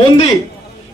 মন্দির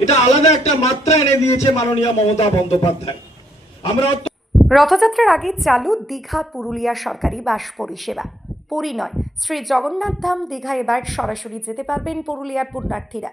এটা আলাদা একটা মাত্রা এনে দিয়েছে মাননীয় মমতা বন্দ্যোপাধ্যায়। আমরা রথযাত্রার আগে চালু দীঘা পুরুলিয়া সরকারি বাস পরিষেবা। পুরী নয়। শ্রী জগন্নাথ ধাম দীঘা এবার সরাসরি যেতে পারবেন পুরুলিয়ার পুণ্যার্থীরা।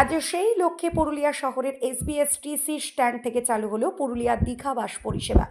আজ সেই লক্ষ্যে পুরুলিয়া শহরের এসবিএসটিসি স্ট্যান্ড থেকে চালু হলো পুরুলিয়া দীঘা বাস পরিষেবা।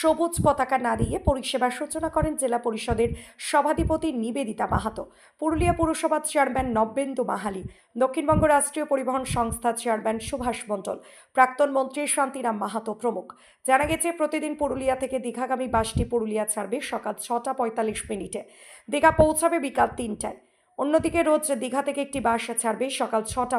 সবুজ পতাকা না দিয়ে পরিষেবার সূচনা করেন জেলা পরিষদের সভাধিপতি নিবেদিতা মাহাতো। পুরুলিয়া পুরসভার চেয়ারম্যান নব্যেন্দু মাহালি। দক্ষিণবঙ্গ রাষ্ট্রীয় পরিবহন সংস্থা চেয়ারম্যান সুভাষ মণ্ডল। প্রাক্তন মন্ত্রী শান্তিরাম মাহাতো প্রমুখ। জানা গেছে, প্রতিদিন পুরুলিয়া থেকে দীঘাগামী বাসটি পুরুলিয়া ছাড়বে সকাল ছটা পঁয়তাল্লিশ মিনিটে। দীঘা পৌঁছাবে বিকাল তিনটায়। অন্যদিকে রোজ দীঘা থেকে একটি বাস ছাড়বে সকাল ছটা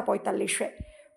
পঁয়তাল্লিশে।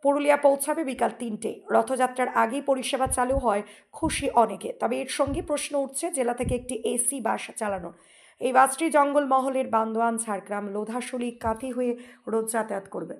পুরুলিয়া পৌঁছাবে বিকাল তিনটে। রথযাত্রার আগেই পরিষেবা চালু হয় খুশি অনেকে। তবে এর সঙ্গে প্রশ্ন উঠছে, জেলা থেকে একটি এসি বাস চালানোর এই বাসটি জঙ্গলমহলের বান্দোয়ান, ঝাড়গ্রাম, লোধাশুলি, কাঁথি হয়ে রোজ যাতায়াত করবে।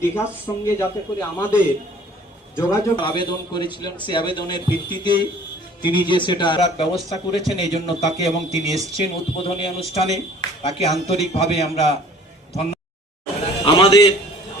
দীঘার সঙ্গে যাতে করে আমাদের যোগাযোগ আবেদন করেছিলেন, সে আবেদনের ভিত্তিতে তিনি যে সেটা ব্যবস্থা করেছেন, এই জন্য তাকে এবং তিনি এসছেন উদ্বোধনী অনুষ্ঠানে। তাকে আন্তরিকভাবে আমরা আমাদের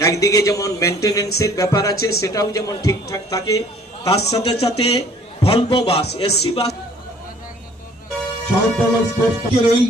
একদিকে যেমন মেনটেনেন্সের ব্যাপার আছে, সেটাও যেমন ঠিকঠাক থাকে, তার সাথে সাথে ভলভো বাস। এসসি বাস এই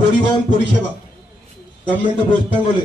পরিবহন পরিষেবা গভর্নমেন্ট অফ ওয়েস্ট বেঙ্গলে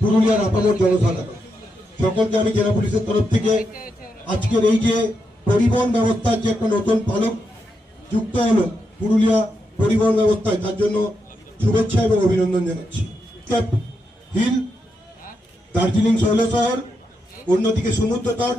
পুরুলিয়ার আপামর জনসাধারণ। সকলকে আমি জেলা পুলিশের তরফ থেকে আজকের এই যে পরিবহন ব্যবস্থার যে একটা নতুন পালক যুক্ত হলো পুরুলিয়া পরিবহন ব্যবস্থায়, তার জন্য শুভেচ্ছা এবং অভিনন্দন জানাচ্ছি। হিল, দার্জিলিং শৈল শহর, অন্যদিকে সমুদ্র তট,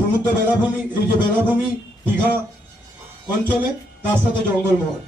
সমুদ্র বেলাভূমি এই যে বেলাভূমি দীঘা অঞ্চলে, তার সাথে জঙ্গলমহল।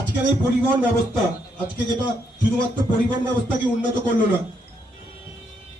আজকের এই পরিবহন ব্যবস্থা, আজকে যেটা শুধুমাত্র পরিবহন ব্যবস্থাকে উন্নত করল না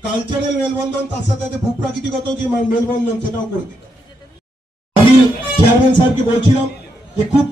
কালচারাল মেলবন্ধন, তার সাথে সাথে ভূপ্রাকৃতিগত যে মেলবন্ধন, সেটাও করে দিল। আমি চেয়ারম্যান স্যারকে বলছিলাম যে খুব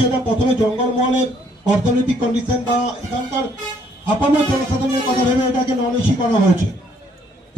এটা। প্রথমে জঙ্গলমহলের অর্থনৈতিক কন্ডিশন বা এখানকার আপামর জনসাধারণের কথা ভেবে এটাকে নন এসি করা হয়েছে,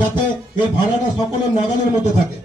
যাতে এই ভাড়াটা সকলের নাগালের মধ্যে থাকে।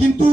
কিন্তু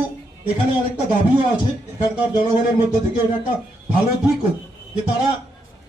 এখানে আরেকটা দাবিও আছে, এখানকার জনগণের মধ্যে থেকে এটা একটা ভালো দিকও, যে তারা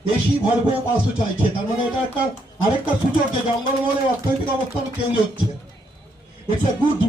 বেশি ভলভো বাসও চাইছে। তার মানে এটা একটা আরেকটা সূচক যে জঙ্গলমহলের অর্থনৈতিক অবস্থান চেঞ্জ হচ্ছে। ইটস এ গুড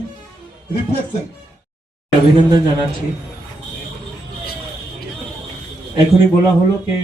রিফ্লেকশন অভিনন্দন জানাচ্ছি। এখনই বলা হলো যে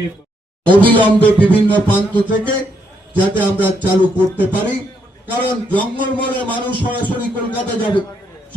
অবিলম্বে বিভিন্ন প্রান্ত থেকে যাতে আমরা চালু করতে পারি। কারণ জঙ্গলমহলে মানুষ সরাসরি কলকাতা যাবে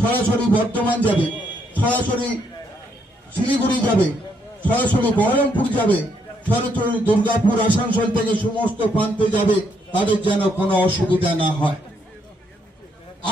সরাসরি বর্ধমান যাবে সরাসরি শিলিগুড়ি যাবে সরাসরি বহরমপুর যাবে সরাসরি দুর্গাপুর আসানসোল থেকে সমস্ত প্রান্তে যাবে, তাদের যেন কোনো অসুবিধা না হয়।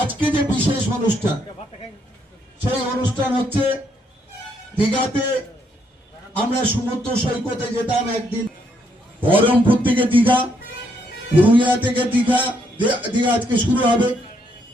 আজকে যে বিশেষ অনুষ্ঠান, সেই অনুষ্ঠান হচ্ছে দীঘাতে আমরা সমুদ্র সৈকতে যেতাম একদিন। বহরমপুর থেকে দীঘা, পুরুলিয়া থেকে দীঘা দীঘা আজকে শুরু হবে।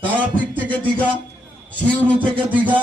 তারাপীঠ থেকে দীঘা শিউরু থেকে দীঘা,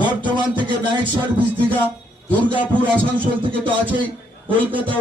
বর্ধমান থেকে নাইট সার্ভিস দীঘা, দুর্গাপুর আসানসোল থেকে তো আছেই। কলকাতা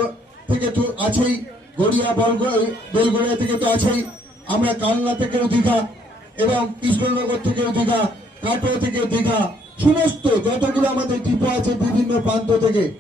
থেকে তো আছেই, গড়িয়া বলগ- বেলগড়িয়া থেকে তো আছেই। আমরা কালনা থেকেও দীঘা এবং কৃষ্ণনগর থেকেও দীঘা, কাটোয়া থেকে দীঘা। সমস্ত যতগুলো আমাদের ডিপো আছে বিভিন্ন প্রান্ত থেকে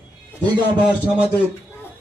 দীঘা বাস আমাদের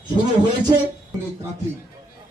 শুরু হয়েছে। কাঁথি।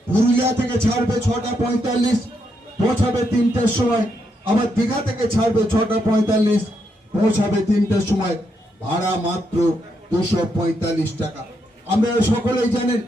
পুরুলিয়া থেকে ছাড়বে ছটা পঁয়তাল্লিশ, পৌঁছাবে তিনটের সময়। আবার দীঘা থেকে ছাড়বে ছটা পঁয়তাল্লিশ, পৌঁছাবে তিনটের সময়। ভাড়া মাত্র দুশো টাকা। আমরা সকলেই জানেন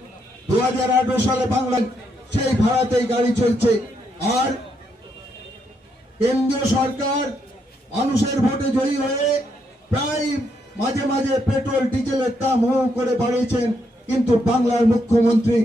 দু হাজার আঠারো সালে বাংলায় সেই ভাড়াতেই গাড়ি চলছে। আর কেন্দ্রীয় সরকার মানুষের ভোটে জয়ী হয়ে প্রায় মাঝে মাঝে পেট্রোল, ডিজেলের দাম হু করে বাড়িয়েছেন। কিন্তু বাংলার মুখ্যমন্ত্রী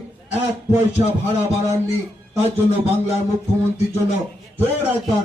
এক পয়সা ভাড়া বাড়াননি। তার জন্য বাংলার মুখ্যমন্ত্রীর জন্য জোর একবার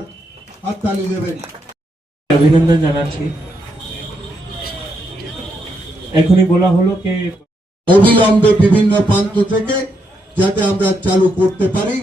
হাততালি দেবেন। অভিনন্দন জানাচ্ছি। এখনই বলা হলো যে অবিলম্বে বিভিন্ন প্রান্ত থেকে যাতে আমরা চালু করতে পারি।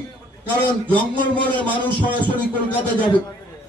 কারণ জঙ্গলমহলে মানুষ সরাসরি কলকাতা যাবে,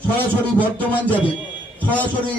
সরাসরি বর্ধমান যাবে, সরাসরি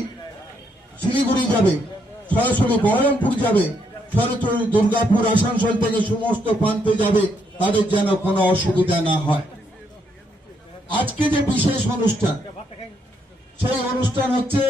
শিলিগুড়ি যাবে, সরাসরি বহরমপুর যাবে, সরাসরি দুর্গাপুর, আসানসোল থেকে সমস্ত প্রান্তে যাবে, তাদের যেন কোনো অসুবিধা না হয়। আজকে যে বিশেষ অনুষ্ঠান, সেই অনুষ্ঠান হচ্ছে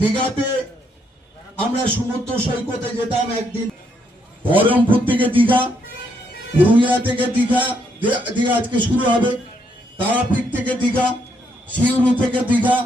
দীঘাতে আমরা সমুদ্র সৈকতে যেতাম একদিন। বহরমপুর থেকে দীঘা, পুরুলিয়া থেকে দীঘা দীঘা আজকে শুরু হবে। তারাপীঠ থেকে দীঘা শিউরু থেকে দীঘা,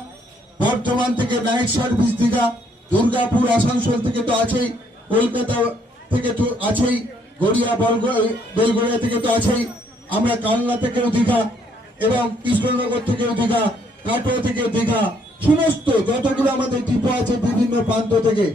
বর্ধমান থেকে নাইট সার্ভিস দীঘা, দুর্গাপুর, আসানসোল থেকে তো আছেই, কলকাতা থেকে তো আছেই, গড়িয়া বলগড় বেলগড়িয়া থেকে তো আছেই, আমরা কালনা থেকেও দীঘা এবং কৃষ্ণনগর থেকেও দীঘা, কাটোয়া থেকে দীঘা, সমস্ত যতগুলো আমাদের ডিপো আছে বিভিন্ন প্রান্ত থেকে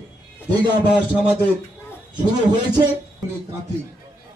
দীঘা বাস আমাদের শুরু হয়েছে। কাঁথি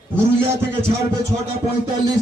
পুরুলিয়া থেকে ছাড়বে ছটা পঁয়তাল্লিশ,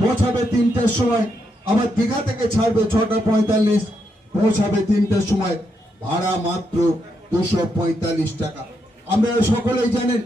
পৌঁছাবে তিনটের সময়। আবার দীঘা থেকে ছাড়বে ছটা পঁয়তাল্লিশ, পৌঁছাবে তিনটের সময়। ভাড়া মাত্র দুশো টাকা। সকলেই জানেন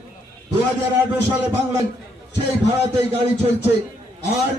দু হাজার আঠারো সালে বাংলায় সেই ভাড়াতেই গাড়ি চলছে। আর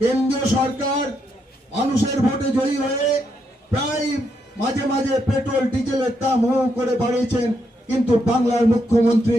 কেন্দ্রীয় সরকার মানুষের ভোটে জয়ী হয়ে প্রায় মাঝে মাঝে পেট্রোল, ডিজেলের দাম হু করে বাড়িয়েছেন। কিন্তু বাংলার মুখ্যমন্ত্রী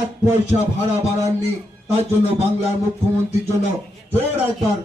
এক পয়সা ভাড়া বাড়াননি, তার জন্য বাংলার মুখ্যমন্ত্রীর জন্য জোর একবার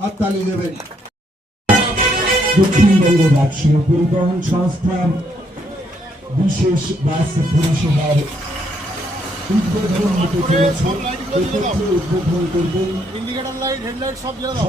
হাততালি দেবেন। দক্ষিণবঙ্গ রাষ্ট্রীয় পরিবহন বিশেষ বাস পরিষেবার উদ্বোধন হতে চলেছে এক্ষেত্রে উদ্বোধন করবেন ইন্ডিকেটর লাইট হেডলাইট সব জ্বালা দাও।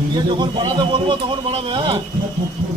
দিয়ে যখন বাড়াতে বলব, তখন বাড়াবে হ্যাঁ।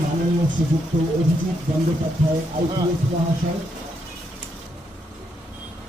মাননীয় শ্রীযুক্ত অভিজিৎ বন্দ্যোপাধ্যায়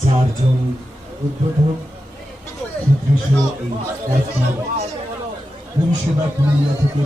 চারজন উদ্বোধক সুদৃশ্য এই রাজ্যের পরিষেবা পুরুলিয়া থেকে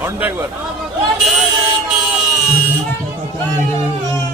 হর্নটা একবার। পতাকা নেড়ে